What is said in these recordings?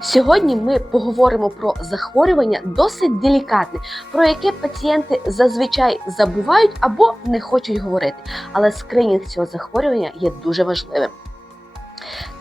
Сьогодні ми поговоримо про захворювання досить делікатне, про яке пацієнти зазвичай забувають або не хочуть говорити. Але скринінг цього захворювання є дуже важливим.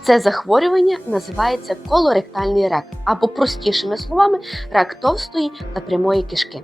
Це захворювання називається колоректальний рак, або простішими словами, рак товстої та прямої кишки.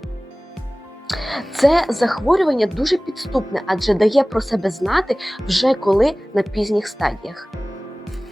Це захворювання дуже підступне, адже дає про себе знати вже коли на пізніх стадіях.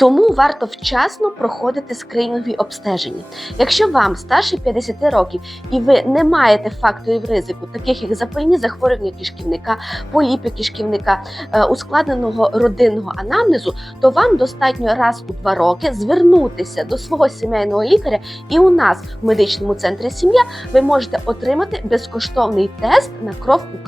Тому варто вчасно проходити скринінгові обстеження. Якщо вам старше 50 років і ви не маєте факторів ризику, таких як запальні захворювання кишківника, поліпи кишківника, е, ускладненого родинного анамнезу, то вам достатньо раз у два роки звернутися до свого сімейного лікаря, і у нас в медичному центрі сім'я ви можете отримати безкоштовний тест на кров у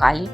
калій.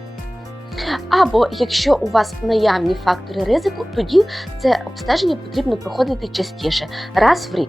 Або якщо у вас наявні фактори ризику, тоді це обстеження потрібно проходити частіше, раз в рік.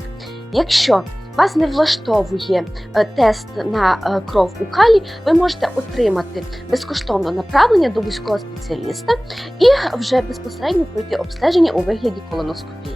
Якщо вас не влаштовує е, тест на е, кров у калі, ви можете отримати безкоштовне направлення до військового спеціаліста і вже безпосередньо пройти обстеження у вигляді колоноскопії.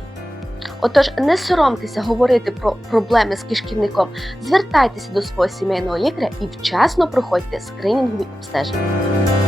Отож, не соромтеся говорити про проблеми з кишківником, звертайтеся до свого сімейного лікаря і вчасно проходьте скринінгові обстеження.